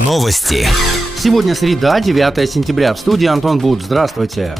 Новости. Сегодня среда, 9 сентября. В студии Антон Буд. Здравствуйте.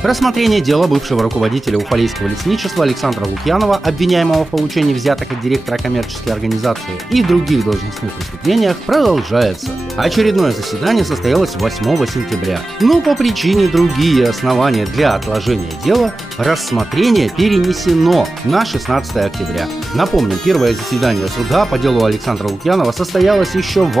Рассмотрение дела бывшего руководителя Уфалейского лесничества Александра Лукьянова, обвиняемого в получении взяток от директора коммерческой организации и других должностных преступлениях, продолжается. Очередное заседание состоялось 8 сентября. Но по причине другие основания для отложения дела рассмотрение перенесено на 16 октября. Напомним, первое заседание суда по делу Александра Лукьянова состоялось еще в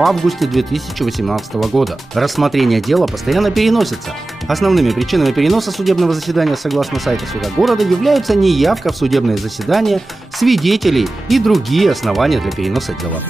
августе 2018 года. Рассмотрение дела постоянно переносится. Основными причинами переноса судебного заседания, согласно сайту суда города, являются неявка в судебное заседание, свидетелей и другие основания для переноса дела.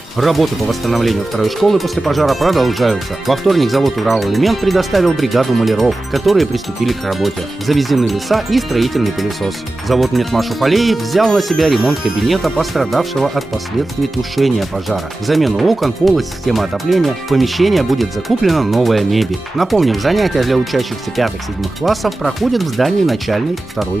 Работы по восстановлению второй школы после пожара продолжаются. Во вторник завод «Урал-Элемент» предоставил бригаду маляров, которые приступили к работе. Завезены леса и строительный пылесос. Завод «Метмаш Уфалеи» взял на себя ремонт кабинета, пострадавшего от последствий тушения пожара. Замену окон, пола, системы отопления. В помещение будет закуплена новая мебель. Напомним, занятия для учащихся 5-7 классов проходят в здании начальной второй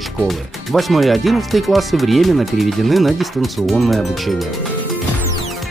школы. 8 и 11 классы временно переведены на дистанционное обучение.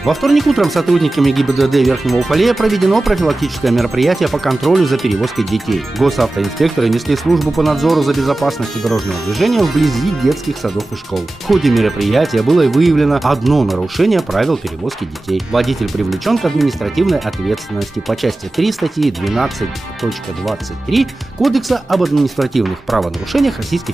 Во вторник утром сотрудниками ГИБДД Верхнего Уфалея проведено профилактическое мероприятие по контролю за перевозкой детей. Госавтоинспекторы несли службу по надзору за безопасностью дорожного движения вблизи детских садов и школ. В ходе мероприятия было выявлено одно нарушение правил перевозки детей. Водитель привлечен к административной ответственности по части 3 статьи 12.23 Кодекса об административных правонарушениях Российской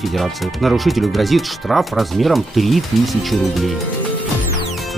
Федерации. Нарушителю грозит штраф размером 3000 рублей.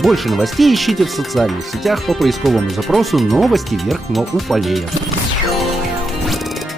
Больше новостей ищите в социальных сетях по поисковому запросу «Новости Верхнего Уфалея».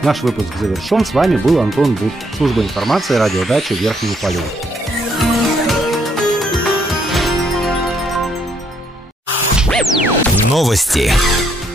Наш выпуск завершен. С вами был Антон Буд. Служба информации радиодача Верхний Уфалей. Новости.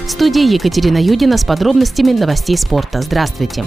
В студии Екатерина Юдина с подробностями новостей спорта. Здравствуйте.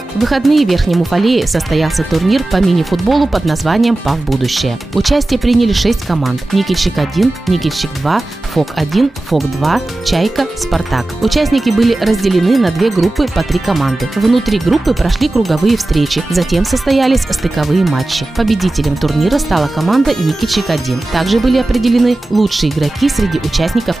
В выходные в Верхнем Уфалее состоялся турнир по мини-футболу под названием «ПАВ будущее». Участие приняли шесть команд – «Никельщик-1», «Никельщик-2», «ФОК-1», «ФОК-2», «Чайка», «Спартак». Участники были разделены на две группы по три команды. Внутри группы прошли круговые встречи, затем состоялись стыковые матчи. Победителем турнира стала команда «Никельщик-1». Также были определены лучшие игроки среди участников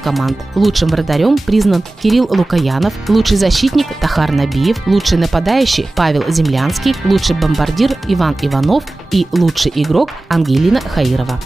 команд. Лучшим вратарем признан Кирилл Лукаянов, лучший защитник – Тахар Набиев, лучший нападающий – Павел Землянский, лучший бомбардир Иван Иванов и лучший игрок Ангелина Хаирова.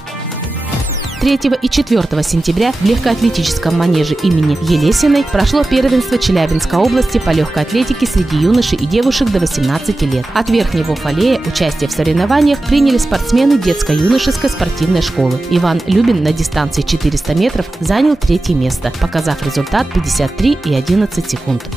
3 и 4 сентября в легкоатлетическом манеже имени Елесиной прошло первенство Челябинской области по легкой атлетике среди юношей и девушек до 18 лет. От Верхнего Уфалея участие в соревнованиях приняли спортсмены детско-юношеской спортивной школы. Иван Любин на дистанции 400 метров занял третье место, показав результат 53 и 11 секунд.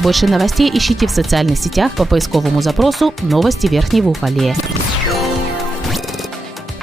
Больше новостей ищите в социальных сетях по поисковому запросу «Новости Верхнего Уфалея».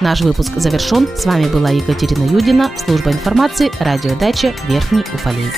Наш выпуск завершен. С вами была Екатерина Юдина, служба информации, радиодача Верхний Уфалей.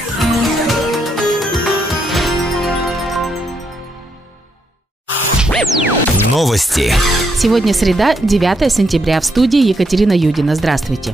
Новости. Сегодня среда, 9 сентября. В студии Екатерина Юдина. Здравствуйте.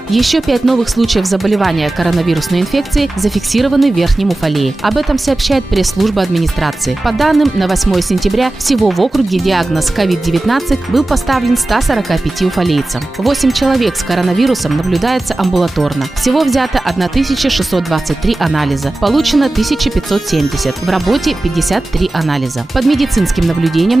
Еще пять новых случаев заболевания коронавирусной инфекцией зафиксированы в Верхнем Уфалее. Об этом сообщает пресс-служба администрации. По данным, на 8 сентября всего в округе диагноз COVID-19 был поставлен 145 уфалейцам. 8 человек с коронавирусом наблюдается амбулаторно. Всего взято 1623 анализа. Получено 1570. В работе 53 анализа. Под медицинским наблюдением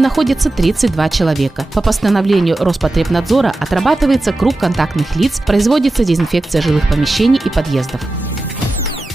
находится 32 человека. По постановлению Роспотребнадзора отрабатывается круг контактных лиц, производится дезинфекция жилых помещений и подъездов.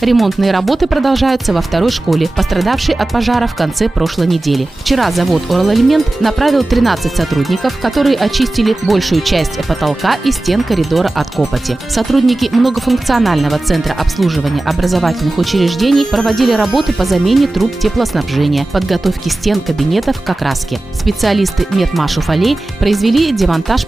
Ремонтные работы продолжаются во второй школе, пострадавшей от пожара в конце прошлой недели. Вчера завод «Оралэлемент» направил 13 сотрудников, которые очистили большую часть потолка и стен коридора от копоти. Сотрудники многофункционального центра обслуживания образовательных учреждений проводили работы по замене труб теплоснабжения, подготовке стен кабинетов к окраске. Специалисты Медмашу Фалей произвели демонтаж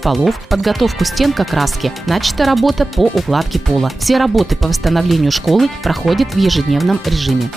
полов, подготовку стен к окраске. Начата работа по укладке пола. Все работы по восстановлению школы проходят в ежедневном режиме.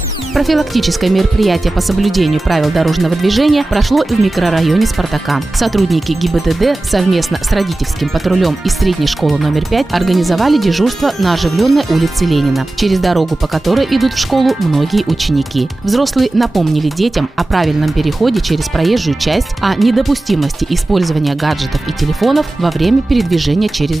Профилактическое мероприятие по соблюдению правил дорожного движения прошло в микрорайоне «Спартака». Сотрудники ГИБДД совместно с родительским патрулем из средней школы номер 5 организовали дежурство на оживленной улице Ленина, через дорогу по которой идут в школу многие ученики. Взрослые напомнили детям о правильном переходе через проезжую часть, о недопустимости использования гаджетов и телефонов во время передвижения через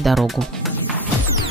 дорогу.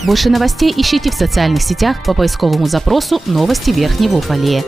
Больше новостей ищите в социальных сетях по поисковому запросу «Новости Верхнего Уфалея».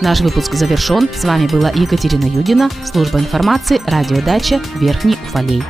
Наш выпуск завершен. С вами была Екатерина Юдина, служба информации, радиодача Верхний Уфалей.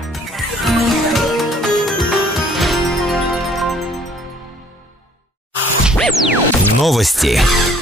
Новости.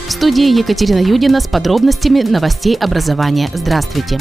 В студии Екатерина Юдина с подробностями новостей образования. Здравствуйте.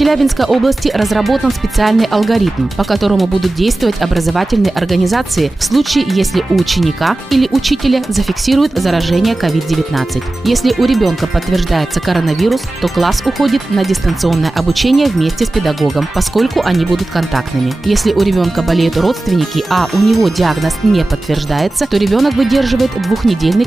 Челябинской области разработан специальный алгоритм, по которому будут действовать образовательные организации в случае, если у ученика или учителя зафиксируют заражение COVID-19. Если у ребенка подтверждается коронавирус, то класс уходит на дистанционное обучение вместе с педагогом, поскольку они будут контактными. Если у ребенка болеют родственники, а у него диагноз не подтверждается, то ребенок выдерживает двухнедельный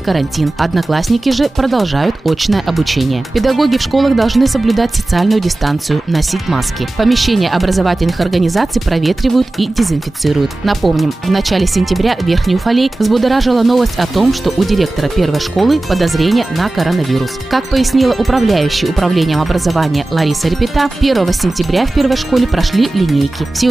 карантин. Одноклассники же продолжают очное обучение. Педагоги в школах должны соблюдать социальную дистанцию, на носить маски. Помещения образовательных организаций проветривают и дезинфицируют. Напомним, в начале сентября Верхний Уфалей взбудоражила новость о том, что у директора первой школы подозрение на коронавирус. Как пояснила управляющий управлением образования Лариса Репета, 1 сентября в первой школе прошли линейки. Все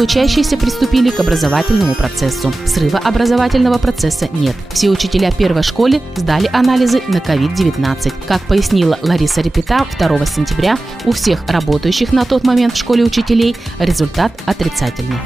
учащиеся приступили к образовательному процессу. Срыва образовательного процесса нет. Все учителя первой школы сдали анализы на COVID-19. Как пояснила Лариса Репета, 2 сентября у всех работающих на тот момент в школе учителей результат отрицательный.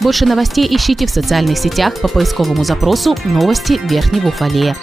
Больше новостей ищите в социальных сетях по поисковому запросу «Новости Верхнего Уфалея».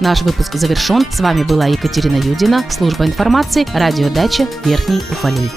Наш выпуск завершен. С вами была Екатерина Юдина, служба информации, радиодача Верхний Уфалей.